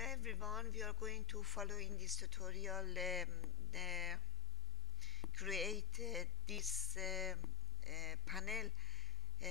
hello everyone. We are going to follow in this tutorial um, uh, create uh, this um, uh, panel uh,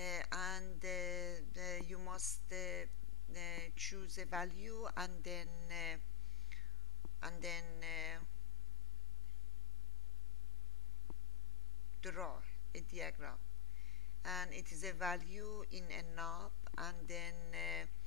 and uh, you must uh, choose a value and then and then draw a diagram. And it is a value in a knob and then uh,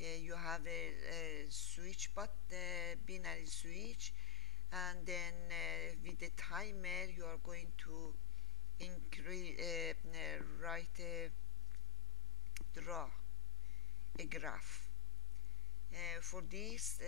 Eh, you have a, a switch but the binary switch and then uh, with the timer you are going to increase uh, eh, write a draw a graph. For this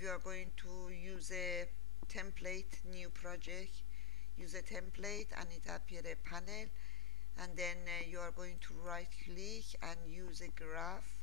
we are going to use a template new project. Use a template and it appear a panel and then uh, you are going to right click and use a graph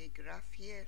a graph here.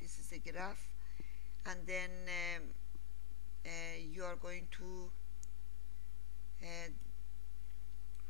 This is a graph. And then um, uh, you are going to uh,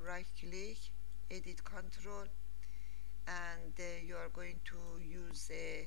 right click edit control. And uh, you are going to use a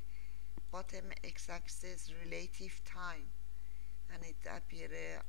bottom x-axis relative time. And it appear uh,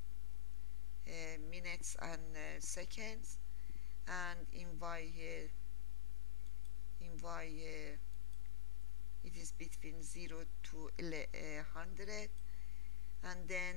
uh, minutes and uh, seconds. And in y here in y uh, it is between 0 to 100 and then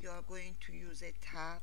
you are going to use a tab.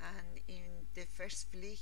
And in the first flick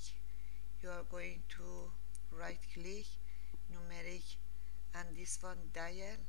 you are going to right click numeric and this one dial.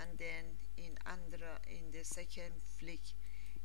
And then in under in the second flick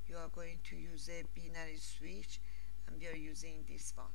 you are going to use a binary switch and we are using this one.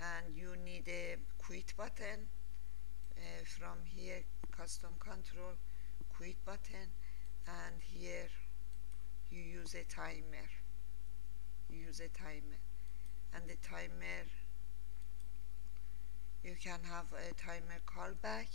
And you need a quit button uh, from here custom control quit button and here you use a timer. You use a timer. And the timer can have a timer callback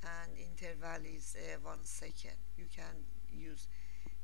and interval is uh, one second. You can use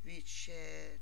which uh,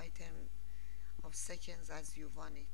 item of seconds as you want it.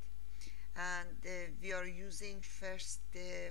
And uh, we are using first the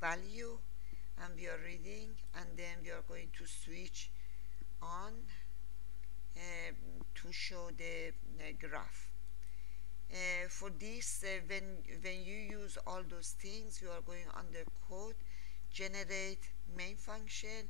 value and we are reading and then we are going to switch on um, to show the, the graph uh, for this uh, when when you use all those things you are going under code generate main function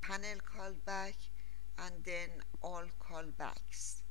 panel callback and then all callbacks.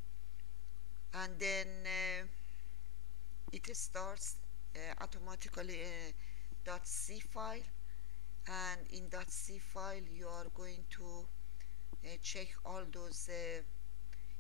And then uh, it starts uh, automatically uh, .c file. And in .c file you are going to uh, check all those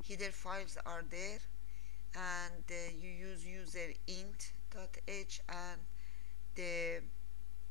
header files are there and uh, you use user int.h and the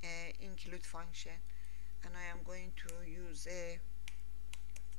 uh, include function. And I am going to use a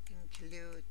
include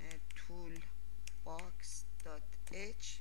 a toolbox.h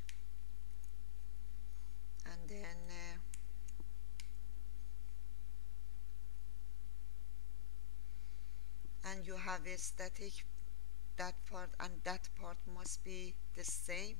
and then uh, and you have a static that part and that part must be the same.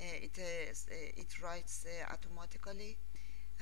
Uh, it is uh, it writes uh, automatically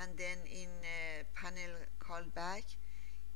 and then in uh, panel callback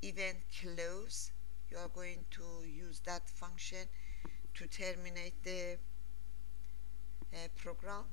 event close you are going to use that function to terminate the uh, program.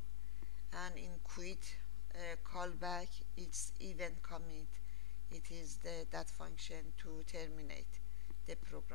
And in quit uh, callback it's event commit. It is the, that function to terminate the program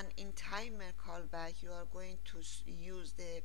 and in timer callback you are going to use the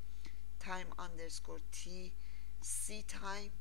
time underscore t c time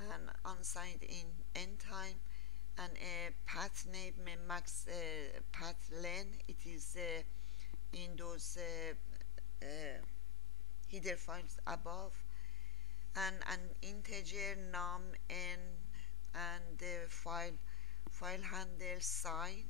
and unsigned in end time and a path name max uh, path length. It is uh, in those uh, uh, header files above. And an integer num n and the file file handle sign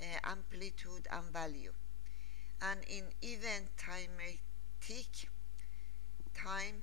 uh, amplitude and value. And in event timer tick time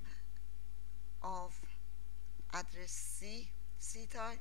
of address C C time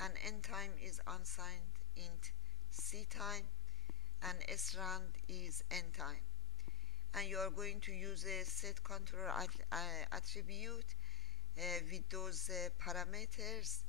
and end time is unsigned int c time and srand is end time. And you are going to use a set control at, uh, attribute uh, with those uh, parameters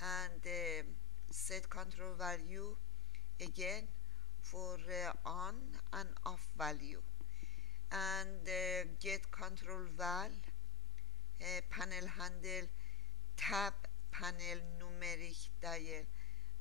and set control value again for uh, on and off value. And uh, get control val uh, panel handle tab panel numeric dial.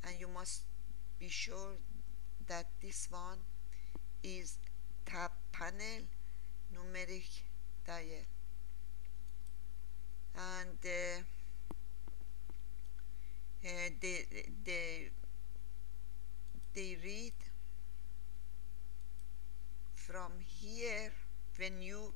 And you must be sure that this one is tab panel numeric dial. And uh, uh, they, they, they read from here when you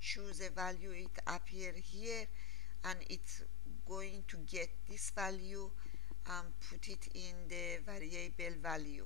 choose a value it appear here and it's going to get this value and put it in the variable value.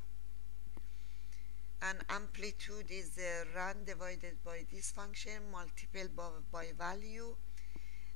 And amplitude is the run divided by this function multiple by, by value.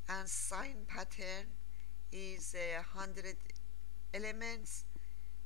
And sine pattern is uh, 100 elements.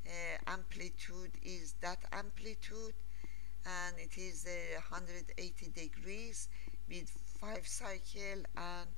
Uh, amplitude is that amplitude and it is uh, 180 degrees with 5 cycle and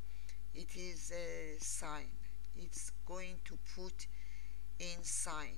it is a sign it's going to put in sign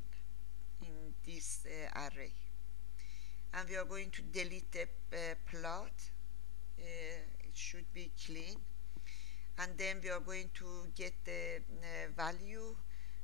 in this uh, array. And we are going to delete the uh, plot. Uh, it should be clean. And then we are going to get the uh, value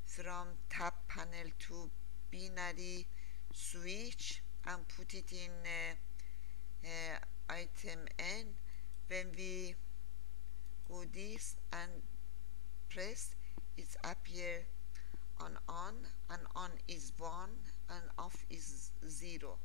from tab panel to binary switch and put it in uh, item n. When we go this and press it's appear on on and on is 1 and off is 0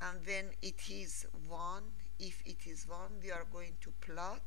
and when it is 1 if it is 1 we are going to plot.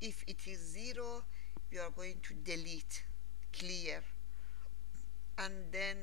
If it is 0 we are going to delete clear. And then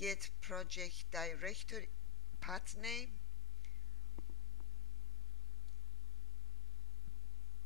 get project directory path name?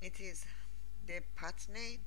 It is the path name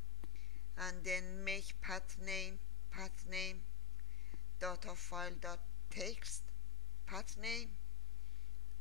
and then make path name path name data file dot text path name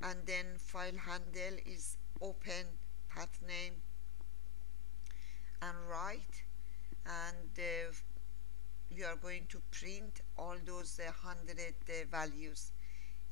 and then file handle is open path name and write and uh, we are going to print all those uh, hundred uh, values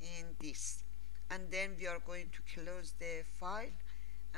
in this. And then we are going to close the file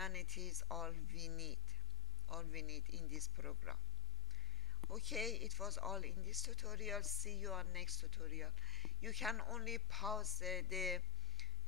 and it is all we need all we need in this program. Okay it was all in this tutorial. See you on next tutorial. You can only pause uh, the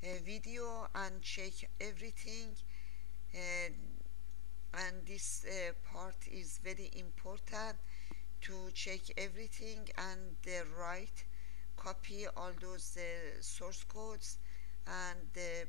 uh, video and check everything uh, and this uh, part is very important to check everything and uh, write copy all those uh, source codes and uh,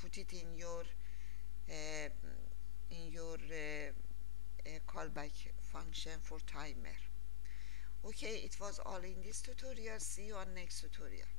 put it in your uh, in your uh, callback function for timer. Okay it was all in this tutorial. See you on next tutorial